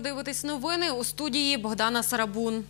Ви дивитесь новини у студії Богдана Сарабун.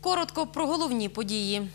Коротко про головні події.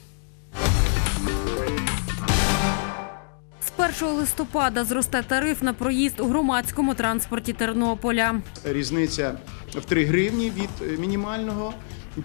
З 1 листопада зросте тариф на проїзд у громадському транспорті Тернополя. Різниця в 3 гривні від е, мінімального.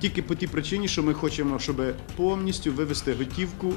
Тільки по тій причині, що ми хочемо, щоб повністю вивести готівку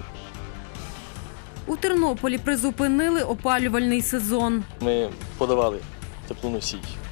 У Тернополі призупинили опалювальний сезон. Ми подавали теплоносій е,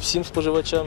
всім споживачам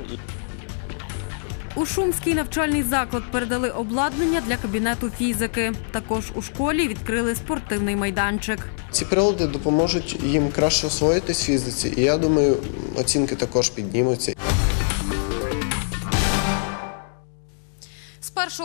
У Шумський навчальний заклад передали обладнання для кабінету фізики. Також у школі відкрили спортивний майданчик. Ці прилади допоможуть їм краще освоїтись фізиці, і я думаю, оцінки також піднімуться.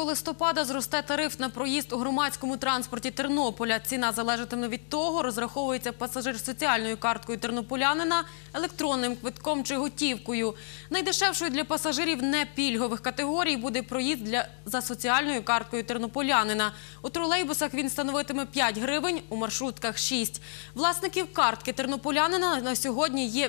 Листопада зросте тариф на проїзд у громадському транспорті Тернополя. Ціна залежатиме від того, розраховується пасажир соціальною карткою тернополянина, електронним квитком чи готівкою. Найдешевшою для пасажирів непільгових категорій буде проїзд для за соціальною карткою тернополянина. У тролейбусах він становитиме 5 гривень, у маршрутках 6. Власників картки тернополянина на сьогодні є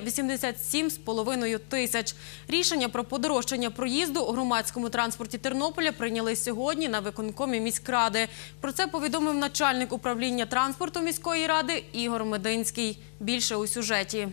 87,5 тисяч. Рішення про подорожчання проїзду у громадському транспорті Тернополя прийняли сьогодні на виконкомі міськради. Про це повідомив начальник управління транспорту міської ради Ігор Мединський. Більше у сюжеті.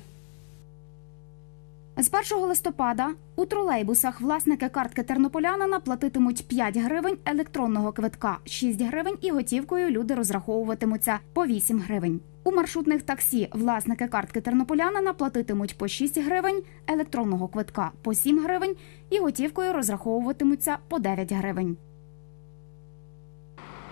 З 1 листопада у тролейбусах власники картки тернополянина платитимуть 5 гривень електронного квитка, 6 гривень і готівкою люди розраховуватимуться по 8 гривень. У маршрутних таксі власники картки тернополянина платитимуть по 6 гривень, електронного квитка по 7 гривень і готівкою розраховуватимуться по 9 гривень.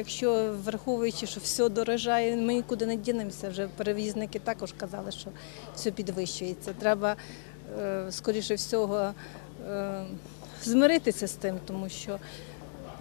Якщо враховуючи, що все дорожає, ми нікуди не дінемося. Вже перевізники також казали, що все підвищується. Треба, е, скоріше всього, е, змиритися з тим, тому що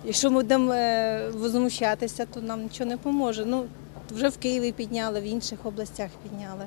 якщо ми будемо е, возмущатися, то нам нічого не поможе. Ну, вже в Києві підняли, в інших областях підняли.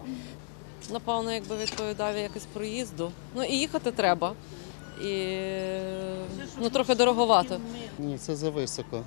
напевно, якби відповідав якось проїзду. Ну і їхати треба. І ну, трохи дороговато. Ні, це зависоко.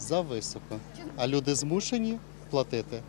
Зависоко. А люди змушені платити.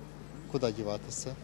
Куди діватися?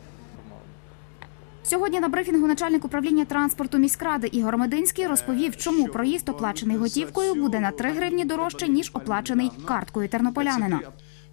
Сьогодні на брифінгу начальник управління транспорту міськради Ігор Мединський розповів, чому проїзд оплачений готівкою буде на 3 гривні дорожче ніж оплачений карткою тернополянина.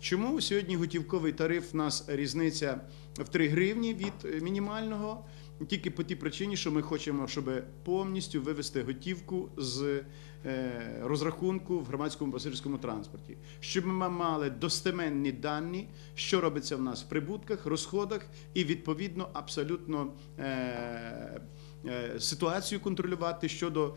Чому сьогодні готівковий тариф у нас різниця в 3 гривні від мінімального? Тільки по тій причині, що ми хочемо, щоб повністю вивести готівку з е, розрахунку в громадському пасажирському транспорті, щоб ми мали достеменні дані, що робиться в нас в прибутках, розходах, і відповідно абсолютно е, е, ситуацію контролювати щодо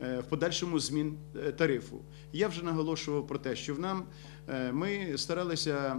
в подальшому змін тарифу. Я вже наголошував про те, що в нам ми старалися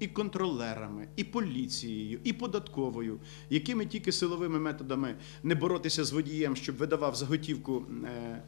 і контролерами, і поліцією, і податковою, якими тільки силовими методами не боротися з водієм, щоб видавав за готівку е,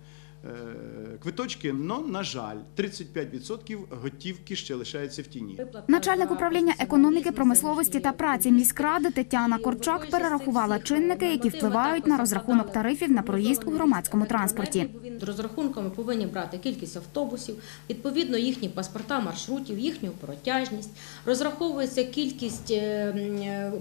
е, квиточки. Но на жаль, 35% готівки ще лишається в тіні. Начальник управління економіки, промисловості та праці міськради Тетяна Корчак перерахувала чинники, які впливають на розрахунок тарифів на проїзд у громадському транспорті. Розрахунками повинні брати кількість автобусів, відповідно їхні паспорта маршрутів, їхню протяжність, розраховується кількість е, е,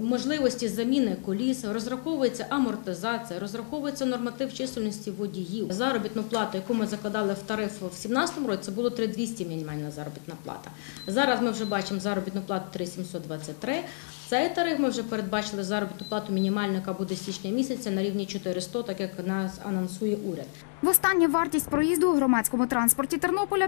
можливості заміни коліс, розраховується амортизація, розраховується норматив чисельності водіїв. Заробітну плату, яку ми закладали в тариф в 2017 році, це було 3200 мінімальна заробітна плата. Зараз ми вже бачимо заробітну плату 3723. Цей тариф ми вже передбачили заробітну плату мінімальну, яка буде січня місяця на рівні 400, так як нас анонсує уряд. Востаннє вартість проїзду у громадському транспорті Тернополя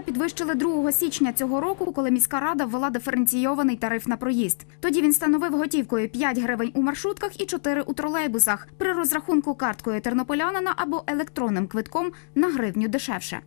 підвищили 2 січня цього року, коли міська рада ввела диференційований тариф на проїзд. Тоді він становив готівкою 5 гривень у маршрутках і 4 у тролейбусах. При розрахунку карткою тернополянина або електронним квитком на гривню дешевше.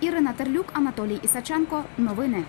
Ірина Терлюк, Анатолій Ісаченко. Новини.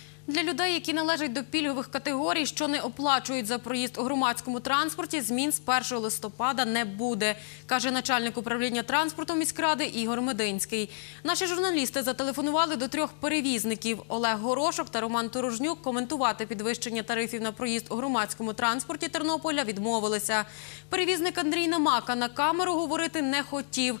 Для людей, які належать до пільгових категорій, що не оплачують за проїзд у громадському транспорті, змін з 1 листопада не буде, каже начальник управління транспорту міськради Ігор Мединський. Наші журналісти зателефонували до трьох перевізників Олег Горошок та Роман Турожнюк. Коментувати підвищення тарифів на проїзд у громадському транспорті Тернополя відмовилися. Перевізник Андрій Намака на камеру говорити не хотів.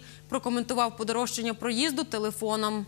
Прокоментував подорожчання проїзду телефоном.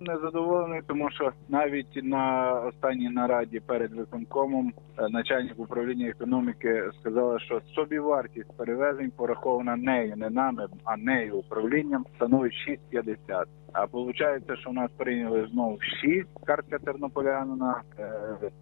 Незадоволений, тому що навіть на останній нараді перед виконкомом е, начальник управління економіки сказала, що собівартість перевезень порахована нею, не нами, а нею управлінням становить 6,50. А виходить, що в нас прийняли знову 6 картка тернополянина,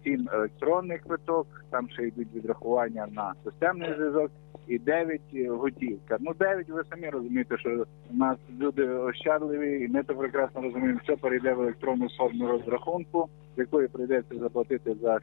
7 електронний квиток, там ще йдуть відрахування на системний зв'язок і 9 готівка. Ну 9 ви самі розумієте, що у нас люди ощадливі, і ми то прекрасно розуміємо, все перейде в електронну форму розрахунку, з якої прийдеться заплатити за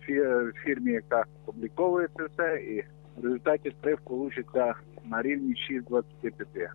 фірмі, яка обліковує це все, і в результаті тариф получиться на рівні 6,25.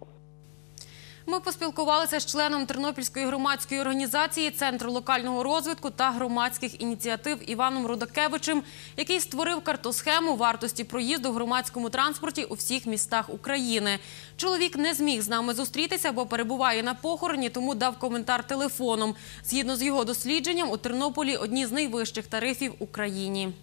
Ми поспілкувалися з членом Тернопільської громадської організації Центру локального розвитку та громадських ініціатив Іваном Рудакевичем, який створив картосхему вартості проїзду в громадському транспорті у всіх містах України. Чоловік не зміг з нами зустрітися, бо перебуває на похороні, тому дав коментар телефоном. Згідно з його дослідженням, у Тернополі одні з найвищих тарифів в Україні.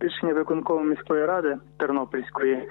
Рішення виконкому міської ради Тернопільської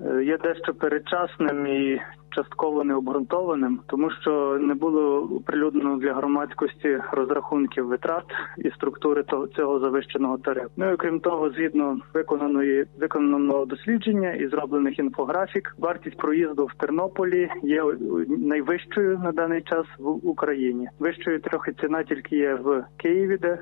е, є дещо передчасним і частково необґрунтованим, тому що не було оприлюднено для громадськості розрахунків витрат і структури того- цього завищеного тарифу. Ну і окрім того, згідно виконаної виконаного дослідження і зроблених інфографік, вартість проїзду в Тернополі є найвищою на даний час в Україні. Вищою трохи ціна тільки є в Києві, де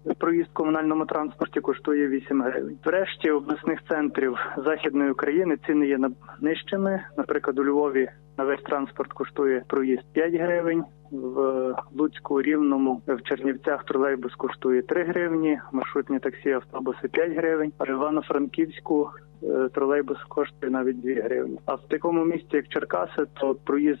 проїзд в комунальному транспорті коштує 8 гривень. Врешті обласних центрів західної України ціни є на- нижчими. Наприклад, у Львові на весь транспорт коштує проїзд 5 гривень. В Луцьку, Рівному, в Чернівцях тролейбус коштує 3 гривні, маршрутні таксі, автобуси 5 гривень, а в Івано-Франківську е, тролейбус коштує навіть 2 гривні. А в такому місті, як Черкаси, то проїзд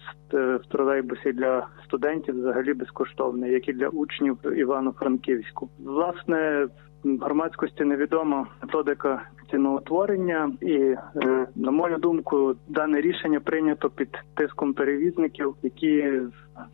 е, в тролейбусі для студентів взагалі безкоштовний, як і для учнів Івано-Франківську. Власне, громадськості невідома методика ціноутворення, і е, на мою думку, дане рішення прийнято під тиском перевізників, які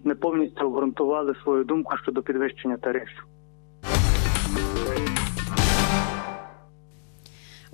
не повністю обґрунтували свою думку щодо підвищення тарифів.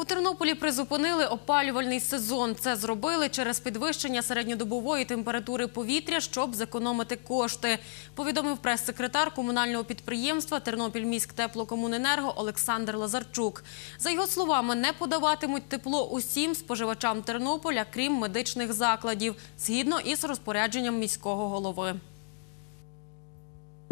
У Тернополі призупинили опалювальний сезон. Це зробили через підвищення середньодобової температури повітря, щоб зекономити кошти. Повідомив прес-секретар комунального підприємства Тернопільміськ теплокомуненерго Олександр Лазарчук. За його словами, не подаватимуть тепло усім споживачам Тернополя, крім медичних закладів, згідно із розпорядженням міського голови.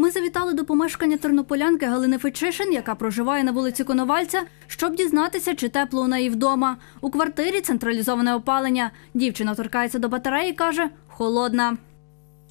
Ми завітали до помешкання тернополянки Галини Фечишин, яка проживає на вулиці Коновальця, щоб дізнатися, чи тепло у неї вдома. У квартирі централізоване опалення. Дівчина торкається до батареї каже, холодна.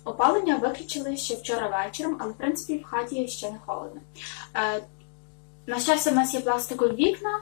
Опалення виключили ще вчора вечором, але в принципі в хаті ще не холодно. Е, на щастя, в нас є пластикові вікна,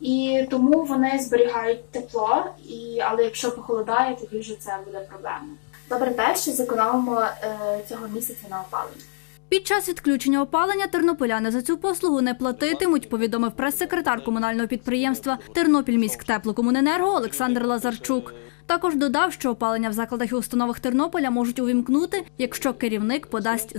і тому вони зберігають тепло, і, але якщо похолодає, тоді вже це буде проблема. Добре те, що зекономимо е, цього місяця на опаленні. Під час відключення опалення тернополяни за цю послугу не платитимуть, повідомив прес-секретар комунального підприємства Тернопільміськ теплокомуненерго Олександр Лазарчук. Також додав, що опалення в закладах і установах Тернополя можуть увімкнути, якщо керівник подасть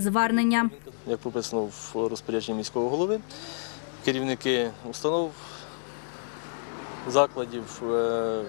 звернення. Як прописано в розпорядженні міського голови, керівники установ, закладів е,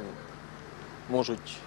можуть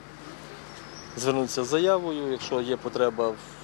звернутися з заявою, якщо є потреба в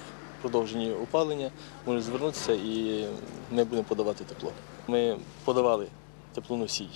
продовженні опалення, можуть звернутися і ми будемо подавати тепло. Ми подавали теплоносій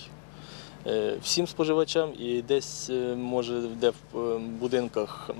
е, всім споживачам і десь е, може де в е, будинках,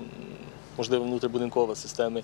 можливо, внутрібудинкова системи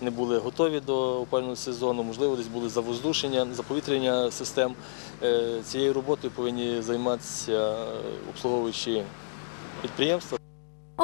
не були готові до опалювального сезону, можливо, десь були завоздушення, заповітрення систем. Цією роботою повинні займатися обслуговуючі підприємства.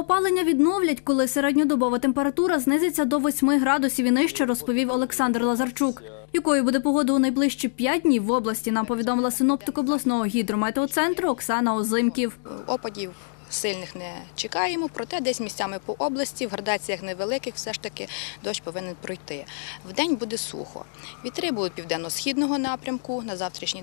Опалення відновлять, коли середньодобова температура знизиться до 8 градусів і нижче, розповів Олександр Лазарчук. Якою буде погода у найближчі 5 днів в області, нам повідомила синоптик обласного гідрометеоцентру Оксана Озимків. Опадів сильних не чекаємо, проте десь місцями по області, в градаціях невеликих, все ж таки дощ повинен пройти. Вдень буде сухо. Вітри будуть південно-східного напрямку, на завтрашній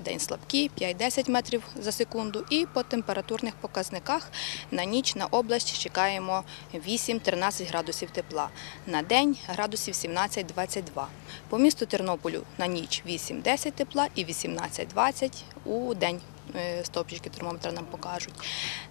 день слабкі, 5-10 метрів за секунду. І по температурних показниках на ніч на область чекаємо 8-13 градусів тепла. На день градусів 17-22. По місту Тернополю на ніч 8-10 тепла і 18-20 у день е, стопчики термометра нам покажуть.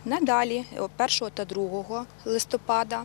Надалі, 1 та 2 листопада,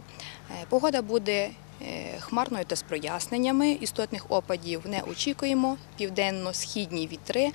е, погода буде е, хмарною та з проясненнями. Істотних опадів не очікуємо. Південно-східні вітри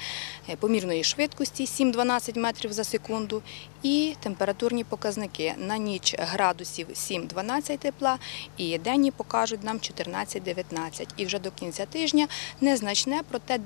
е, помірної швидкості 7-12 метрів за секунду. І температурні показники на ніч градусів 7-12 тепла, і денні покажуть нам 14-19. І вже до кінця тижня незначне, проте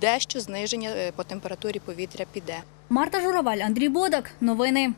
дещо зниження е, по температурі повітря піде. Марта Журавель, Андрій Бодак. Новини.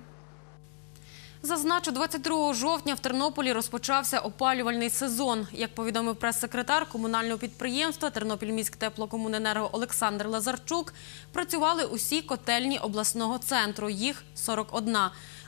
Зазначу, 22 жовтня в Тернополі розпочався опалювальний сезон. Як повідомив прес-секретар комунального підприємства Тернопільміськ теплокомуненерго Олександр Лазарчук, працювали усі котельні обласного центру. Їх 41.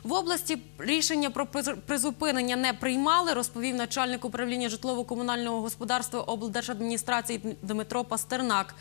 В області рішення про призупинення не приймали, розповів начальник управління житлово-комунального господарства облдержадміністрації Дмитро Пастернак.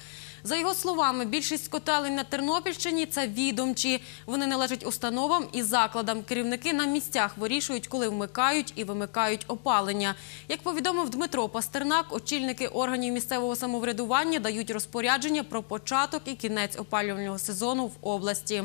За його словами, більшість котелень на Тернопільщині це відомчі. Вони належать установам і закладам. Керівники на місцях вирішують, коли вмикають і вимикають опалення. Як повідомив Дмитро Пастернак, очільники органів місцевого самоврядування дають розпорядження про початок і кінець опалювального сезону в області.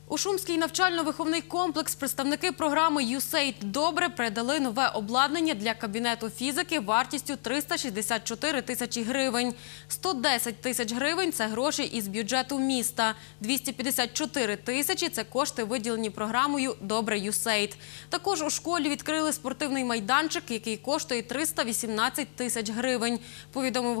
У Шумський навчально-виховний комплекс представники програми «ЮСЕЙД Добре передали нове обладнання для кабінету фізики вартістю 364 тисячі гривень. 110 тисяч гривень – це гроші із бюджету міста. 254 тисячі – це кошти, виділені програмою «Добре ЮСЕЙД». Також у школі відкрили спортивний майданчик, який коштує 318 тисяч гривень, повідомив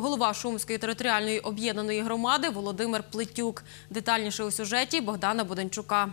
голова Шумської територіальної об'єднаної громади Володимир Плетюк. Детальніше у сюжеті Богдана Буденчука.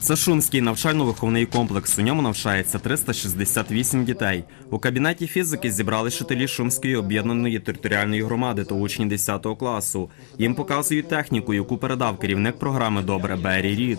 Це Шумський навчально-виховний комплекс. У ньому навчається 368 дітей. У кабінеті фізики зібрали вчителі Шумської об'єднаної територіальної громади та учні 10 класу. Їм показують техніку, яку передав керівник програми Добре Беррі Рід.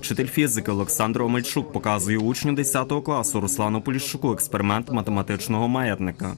Вчитель фізики Олександр Омельчук показує учню 10 класу Руслану Поліщуку експеримент математичного маятника.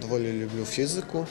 Доволі люблю фізику,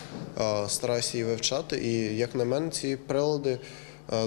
стараюся її вивчати, і як на мене, ці прилади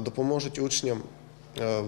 допоможуть учням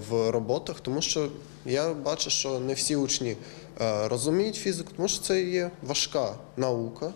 в роботах, тому що я бачу, що не всі учні е, розуміють фізику, тому що це є важка наука.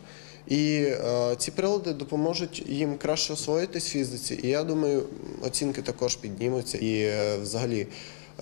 І е, ці прилади допоможуть їм краще освоїтись фізиці. І я думаю, оцінки також піднімуться. І е, взагалі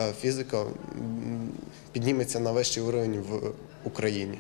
е, фізика підніметься на вищий уровень в Україні.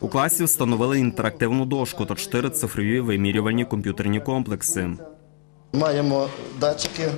У класі встановили інтерактивну дошку та чотири цифрові вимірювальні комп'ютерні комплекси. Маємо датчики, е,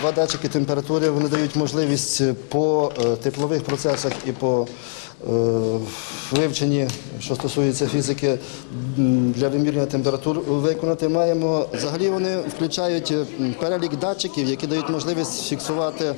два датчики температури. Вони дають можливість по е, теплових процесах і по е, вивченні, що стосується фізики, для вимірювання температур виконати. Маємо взагалі вони включають е, перелік датчиків, які дають можливість фіксувати е,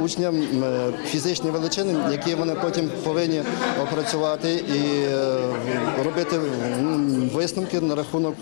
учням фізичні величини, які вони потім повинні опрацювати і робити висновки на рахунок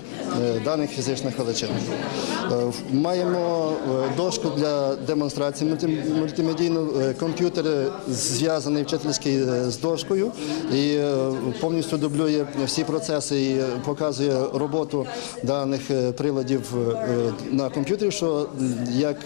даних фізичних величин. Маємо дошку для демонстрації мульти- мультимедійну, комп'ютер зв'язаний вчительський з дошкою і е, повністю дублює всі процеси і показує роботу даних е, приладів е, на комп'ютері, що як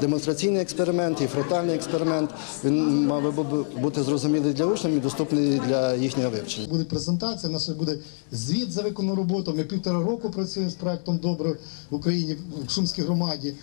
демонстраційний експеримент і фронтальний експеримент він мав би бути зрозумілий для учнів і доступний для їхнього вивчення. Буде презентація, наш буде звіт за виконану роботу. Ми півтора року працюємо з проектом Добре в Україні в Шумській громаді.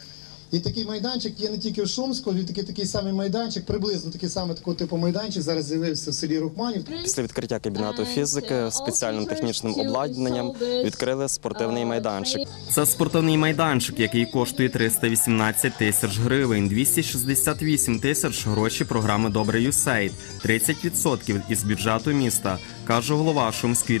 І такий майданчик є не тільки в Шумську, він такий такий самий майданчик, приблизно такий самий такого типу майданчик. Зараз з'явився в селі Рухманів. Після відкриття кабінету фізики спеціальним технічним обладнанням відкрили спортивний майданчик. Це спортивний майданчик, який коштує 318 тисяч гривень, 268 тисяч гроші програми Добре ЮСЕЙД, 30% із бюджету міста, каже голова Шумської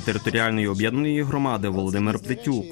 територіальної об'єднаної громади Володимир Плетюк.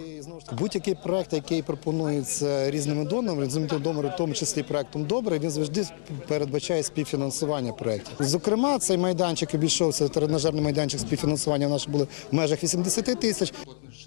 Будь-який проект, який пропонується різними донорами, різними донорами, в тому числі проектом добре, він завжди передбачає співфінансування проєктів. Зокрема, цей майданчик обійшовся тренажерний майданчик співфінансування. У нас були в межах 80 тисяч.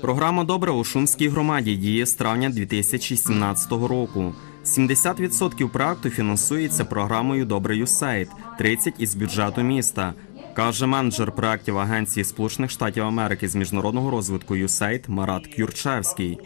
Програма Добре у Шумській громаді діє з травня 2017 року. 70% проекту фінансується програмою Добре ЮСЕЙД, 30% із бюджету міста. Каже менеджер проєктів Агенції Сполучених Штатів Америки з міжнародного розвитку USAID Марат Кюрчевський.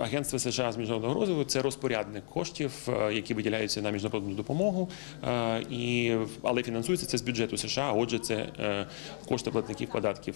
Агентство США з міжнародного розвитку це розпорядник коштів, е, які виділяються на міжнародну допомогу, е, і але фінансується це з бюджету США. Отже, це е, кошти платників податків.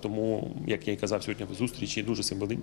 Тому, як я й казав сьогодні в зустрічі, дуже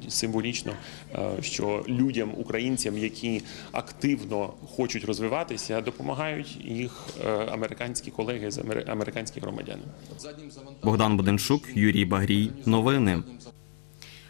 символічно, що людям, українцям, які активно хочуть розвиватися, допомагають їх американські колеги з амер- американські громадяни. Богдан Буденшук, Юрій Багрій. Новини.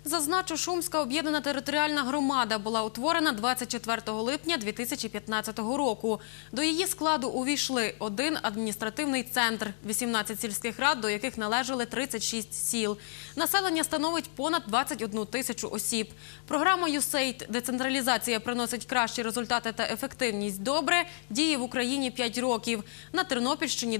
Зазначу, Шумська об'єднана територіальна громада була утворена 24 липня 2015 року. До її складу увійшли один адміністративний центр, 18 сільських рад, до яких належали 36 сіл. Населення становить понад 21 тисячу осіб. Програма «ЮСЕЙД. Децентралізація приносить кращі результати та ефективність добре діє в Україні 5 років. На Тернопільщині –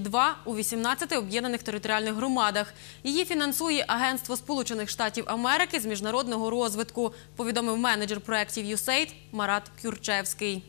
2, у 18 об'єднаних територіальних громадах. Її фінансує Агентство Сполучених Штатів Америки з міжнародного розвитку, повідомив менеджер проєктів USAID Марат Кюрчевський.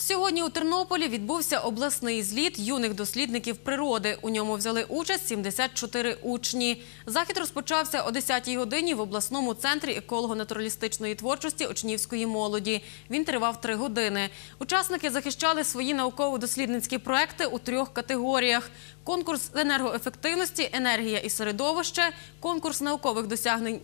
Сьогодні у Тернополі відбувся обласний зліт юних дослідників природи. У ньому взяли участь 74 учні. Захід розпочався о 10-й годині в обласному центрі еколого-натуралістичної творчості учнівської молоді. Він тривав три години. Учасники захищали свої науково-дослідницькі проекти у трьох категоріях: конкурс енергоефективності, енергія і середовище, конкурс наукових досягнень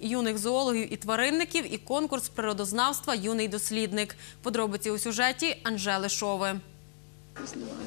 юних зоологів і тваринників і конкурс природознавства Юний дослідник. Подробиці у сюжеті Анжели Шови.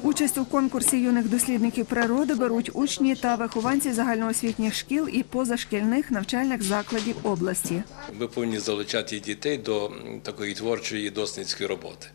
Участь у конкурсі юних дослідників природи беруть учні та вихованці загальноосвітніх шкіл і позашкільних навчальних закладів області. Ми повинні залучати дітей до такої творчої дослідницької роботи.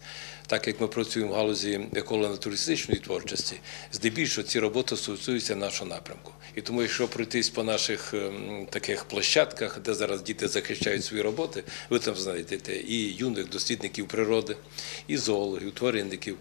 Так як ми працюємо в галузі еколого-натуристичної творчості, здебільшого ці роботи стосуються нашого напрямку. І тому, якщо пройтись по наших ем, таких площадках, де зараз діти захищають свої роботи, ви там знайдете і юних дослідників природи, і зоологів, тваринників.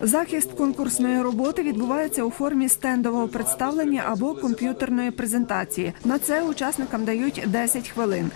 Захист конкурсної роботи відбувається у формі стендового представлення або комп'ютерної презентації. На це учасникам дають 10 хвилин.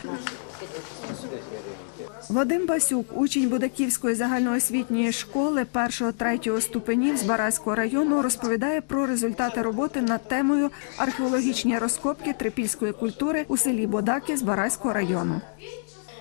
Вадим Басюк, учень Будаківської загальноосвітньої школи 1-3 ступенів з Бараського району, розповідає про результати роботи над темою археологічні розкопки трипільської культури у селі Бодаки з Бараського району.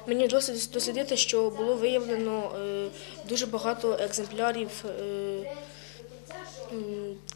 Мені досить дослідити, що було виявлено е, дуже багато екземплярів е,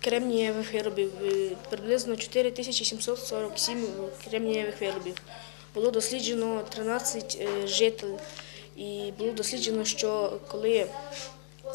кремнієвих виробів, е, приблизно 4747 кремнієвих виробів. Було досліджено 13 е, жителів, і було досліджено, що коли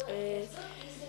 е,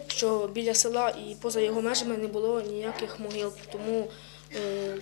що біля села і поза його межами не було ніяких могил. Тому е,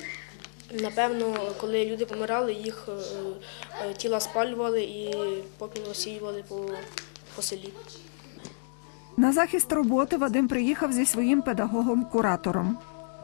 Напевно, коли люди помирали, їх е, тіла спалювали і попіл розсіювали по, по селі. На захист роботи Вадим приїхав зі своїм педагогом-куратором.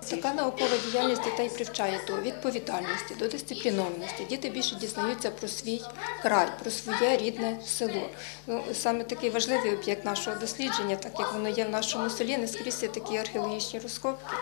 Така наукова діяльність дітей привчає до відповідальності, до дисциплінованості. Діти більше дізнаються про свій край, про своє рідне село. Ну, саме такий важливий об'єкт нашого дослідження, так як воно є в нашому селі, не скрізь є такі археологічні розкопки.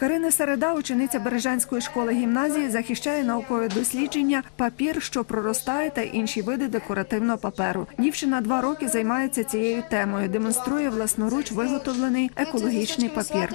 Карина Середа, учениця Бережанської школи гімназії, захищає наукове дослідження папір, що проростає, та інші види декоративного паперу. Дівчина два роки займається цією темою, демонструє власноруч виготовлений екологічний папір.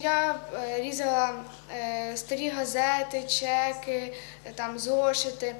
Я е, різала е, старі газети, чеки, е, там зошити.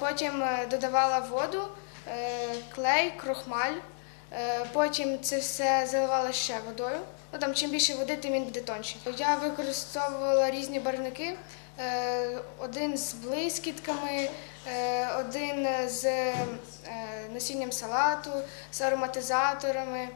Потім додавала воду, клей, крохмаль. Потім це все заливала ще водою. Ну, там, чим більше води, тим він буде тонший. Я використовувала різні барвники. Е, Один з блискітками, е, один з е, насінням салату, з ароматизаторами.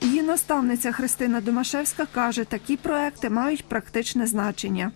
Її наставниця Христина Домашевська каже, такі проекти мають практичне значення.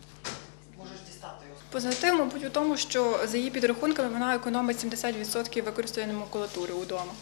Позитив, мабуть, у тому, що за її підрахунками вона економить 70% використаної макулатури удома.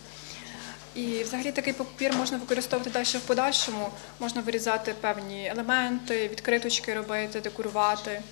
І взагалі такий папір можна використовувати далі в подальшому. Можна вирізати певні елементи, відкриточки робити, декорувати.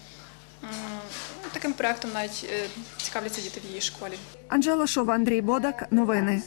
Таким проектом навіть е, цікавляться діти в її школі. Анжела Шова, Андрій Бодак. Новини.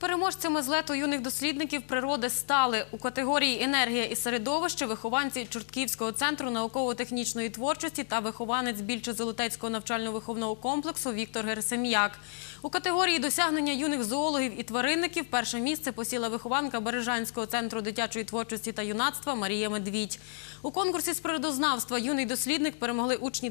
Переможцями злету юних дослідників природи стали у категорії енергія і середовище вихованці Чортківського центру науково-технічної творчості та вихованець Більче-Золотецького навчально-виховного комплексу Віктор Герсем'як. У категорії досягнення юних зоологів і тваринників перше місце посіла вихованка Бережанського центру дитячої творчості та юнацтва Марія Медвідь. У конкурсі з природознавства юний дослідник перемогли учні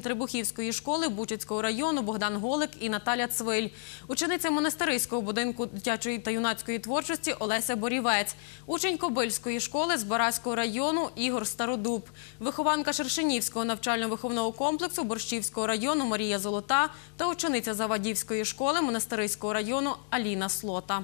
Трибухівської школи Бучицького району Богдан Голик і Наталя Цвиль. Учениця монастириського будинку дитячої та юнацької творчості Олеся Борівець. Учень Кобильської школи з Бараського району Ігор Стародуб. Вихованка Шершенівського навчально-виховного комплексу Борщівського району Марія Золота та учениця Завадівської школи монастириського району Аліна Слота.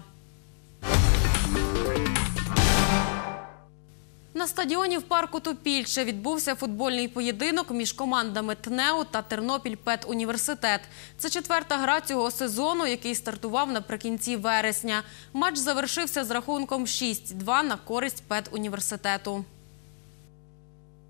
На стадіоні в парку Топільче відбувся футбольний поєдинок між командами ТНЕУ та Тернопіль Педуніверситет. Це четверта гра цього сезону, який стартував наприкінці вересня. Матч завершився з рахунком 6-2 на користь Педуніверситету.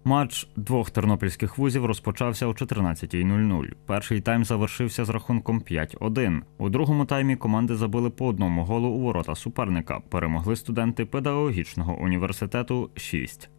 Матч двох тернопільських вузів розпочався о 14.00. Перший тайм завершився з рахунком 5-1. У другому таймі команди забили по одному голу у ворота суперника. Перемогли студенти педагогічного університету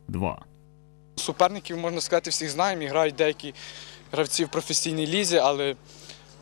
6-2. Суперників, можна сказати, всіх знаємо. І грають деякі гравці в професійній лізі, але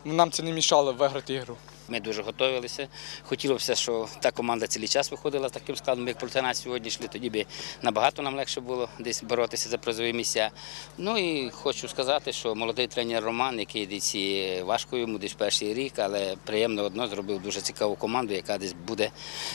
нам це не мішало виграти ігру. Ми дуже готувалися. Хотілося, що та команда цілий час виходила таким складом, як проти нас сьогодні йшли. Тоді би набагато нам легше було десь боротися за призові місця. Ну і хочу сказати, що молодий тренер Роман, який десь важко йому десь перший рік, але приємно одно зробив дуже цікаву команду, яка десь буде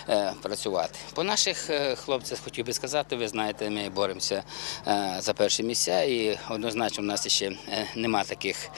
е, працювати. По наших е, хлопцях хотів би сказати, ви знаєте, ми боремося е, за перші місця, і однозначно в нас ще нема таких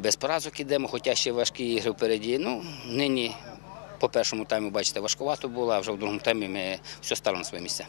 без поразок ідемо, хоча ще важкі ігри впереді. Ну, нині по першому тайму, бачите, важкувато було, а вже в другому таймі ми все стало на свої місця.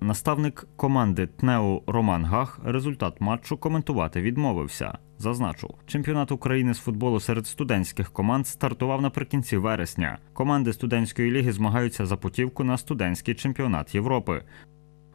Наставник команди ТНЕУ Роман Гах результат матчу коментувати відмовився. Зазначу, чемпіонат України з футболу серед студентських команд стартував наприкінці вересня. Команди студентської ліги змагаються за путівку на студентський чемпіонат Європи.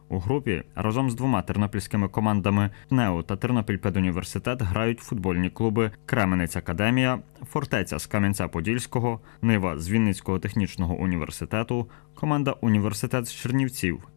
У групі разом з двома тернопільськими командами ТНЕУ та Тернопіль Педуніверситет грають футбольні клуби Кременець Академія, Фортеця з Кам'янця-Подільського, Нива з Вінницького технічного університету, команда Університет з Чернівців.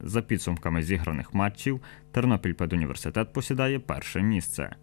За підсумками зіграних матчів, Тернопіль Педуніверситет посідає перше місце.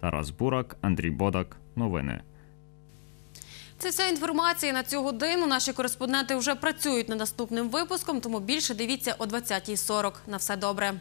Тарас Бурак, Андрій Бодак. Новини. Це вся інформація на цю годину. Наші кореспонденти вже працюють над наступним випуском, тому більше дивіться о 20.40. На все добре.